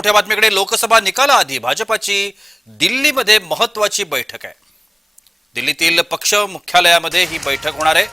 मोठ्या बातमीकडे? लोकसभा निकालाआधी भाजपाची दिल्लीमध्ये महत्वाची बैठक आहे. दिल्लीतील पक्ष मुख्यालयामध्ये ही बैठक होणार आहे.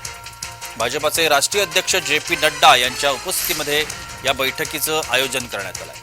भाजपाचे राष्ट्रीय अध्यक्ष जे पी नड्डा यांच्या उपस्थितीमध्ये या बैठकीचं आयोजन करण्यात आलं आहे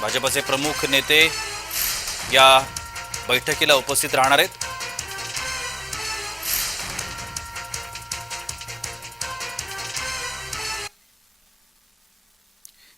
भाजपाचे प्रमुख नेते या बैठकीला उपस्थित राहणार आहेत.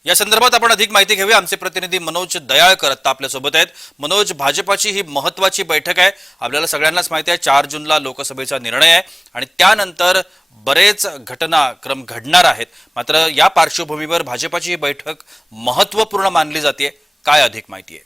या संदर्भात आपण अधिक माहिती घेऊया. आमचे प्रतिनिधी मनोज दयाळकर आता आपल्यासोबत आहेत. मनोज भाजपाची ही महत्वाची बैठक आहे. आपल्याला सगळ्यांनाच माहिती आहे चार जूनला लोकसभेचा निर्णय आहे आणि त्यानंतर बरेच घटनाक्रम घडणार आहेत. मात्र या पार्श्वभूमीवर भाजपाची ही बैठक महत्त्वपूर्ण मानली जाते काय अधिक माहिती आहे?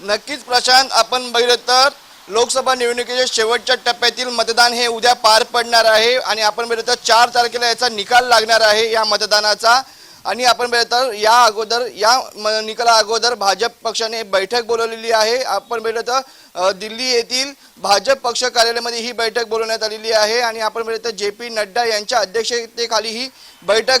नक्कीच प्रशांत आपण बघितलं तर लोकसभा निवडणुकीच्या शेवटच्या टप्प्यातील मतदान हे उद्या पार पडणार आहे आणि आपण बघितलं तर चार तारखेला याचा निकाल लागणार आहे. या मतदानाचा आणि आपण बघितलं तर या अगोदर या म- निकाला अगोदर भाजप पक्षाने बैठक बोलवलेली आहे. आपण बघितलं तर दिल्ली येथील भाजप पक्ष कार्यालयामध्ये ही बैठक बोलवण्यात आलेली आहे. आणि आपण बघितलं तर जे पी नड्डा यांच्या अध्यक्षतेखाली ही बैठक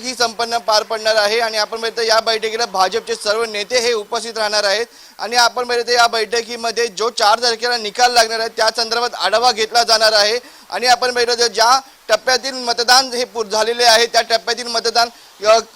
ही संपन्न पार पडणार आहे. आणि आपण बघितलं या बैठकीला भाजपचे सर्व नेते हे उपस्थित राहणार आहेत. आणि आपण बघितलं या बैठकीमध्ये जो चार तारखेला निकाल लागणार आहे त्या संदर्भात आढावा घेतला जाणार आहे. आणि आपण बघितलं तर ज्या टप्प्यातील मतदान हे पूर- झालेले आहे. त्या टप्प्यातील मतदान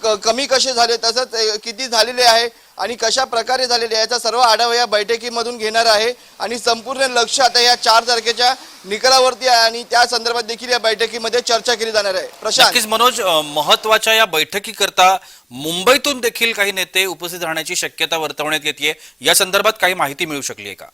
क- कमी कसे झाले तसंच किती झालेले आहे आणि कशा प्रकारे झालेले याचा सर्व आढावा या बैठकीमधून घेणार आहे. आणि संपूर्ण लक्ष आता या चार तारखेच्या निकालावरती आहे आणि त्या संदर्भात देखील या बैठकीमध्ये चर्चा केली जाणार आहे. प्रशांत. मनोज महत्त्वाच्या या बैठकीकरता मुंबईतून देखील काही नेते उपस्थित राहण्याची शक्यता वर्तवण्यात येते या संदर्भात काही माहिती मिळू शकली आहे का?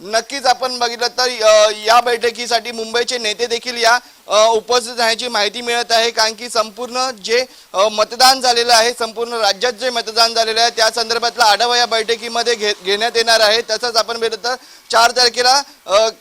नक्कीच आपण बघितलं तर या बैठकीसाठी मुंबईचे नेते देखील या उपस्थित राहण्याची माहिती मिळत आहे कारण की संपूर्ण जे मतदान झालेलं आहे संपूर्ण राज्यात जे मतदान झालेलं आहे त्या संदर्भातला आढावा या बैठकीमध्ये घे घेण्यात येणार आहे तसंच आपण बघितलं तर चार तारखेला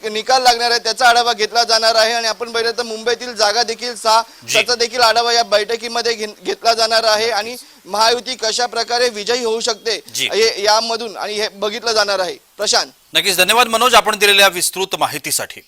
निकाल लागणार आहे त्याचा आढावा घेतला जाणार आहे आणि आपण बघितलं तर मुंबईतील जागा देखील सहा. त्याचा देखील आढावा या बैठकीमध्ये घेतला जाणार आहे आणि महायुती कशा प्रकारे विजयी होऊ शकते. हे यामधून आणि हे बघितलं जाणार आहे प्रशांत नक्कीच धन्यवाद मनोज आपण दिलेल्या विस्तृत माहितीसाठी